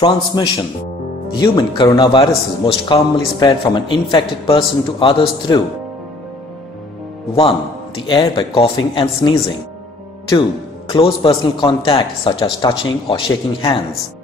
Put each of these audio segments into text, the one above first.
Transmission Human coronavirus is most commonly spread from an infected person to others through 1. The air by coughing and sneezing 2. Close personal contact such as touching or shaking hands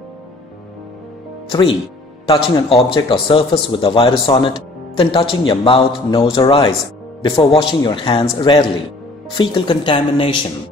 3. Touching an object or surface with the virus on it, then touching your mouth, nose or eyes before washing your hands rarely. Fecal contamination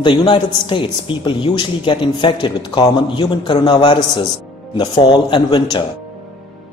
in the United States, people usually get infected with common human coronaviruses in the fall and winter.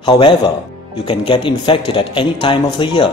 However, you can get infected at any time of the year.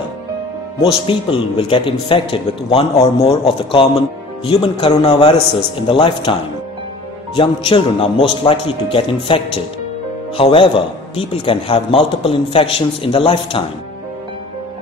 Most people will get infected with one or more of the common human coronaviruses in their lifetime. Young children are most likely to get infected. However, people can have multiple infections in their lifetime.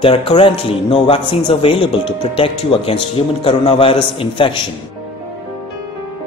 There are currently no vaccines available to protect you against human coronavirus infection.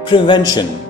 Prevention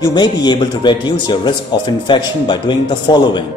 You may be able to reduce your risk of infection by doing the following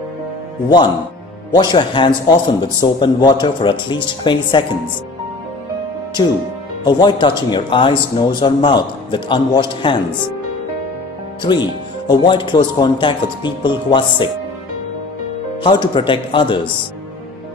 1. Wash your hands often with soap and water for at least 20 seconds. 2. Avoid touching your eyes, nose, or mouth with unwashed hands. 3. Avoid close contact with people who are sick. How to protect others?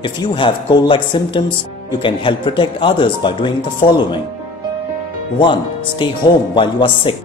If you have cold like symptoms, you can help protect others by doing the following 1. Stay home while you are sick.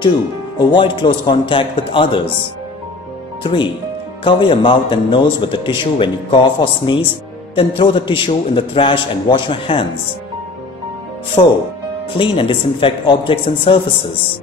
2. Avoid close contact with others. 3. Cover your mouth and nose with a tissue when you cough or sneeze, then throw the tissue in the trash and wash your hands. 4. Clean and disinfect objects and surfaces.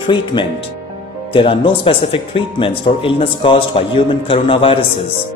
Treatment There are no specific treatments for illness caused by human coronaviruses.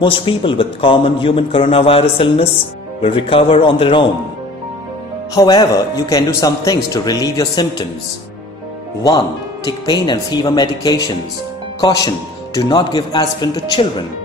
Most people with common human coronavirus illness will recover on their own. However, you can do some things to relieve your symptoms. 1. Take pain and fever medications. Caution, do not give aspirin to children.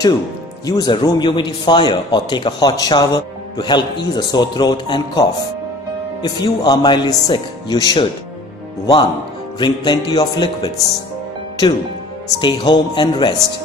2. Use a room humidifier or take a hot shower to help ease a sore throat and cough. If you are mildly sick, you should 1. Drink plenty of liquids. 2. Stay home and rest.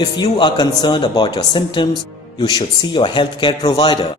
If you are concerned about your symptoms, you should see your healthcare provider.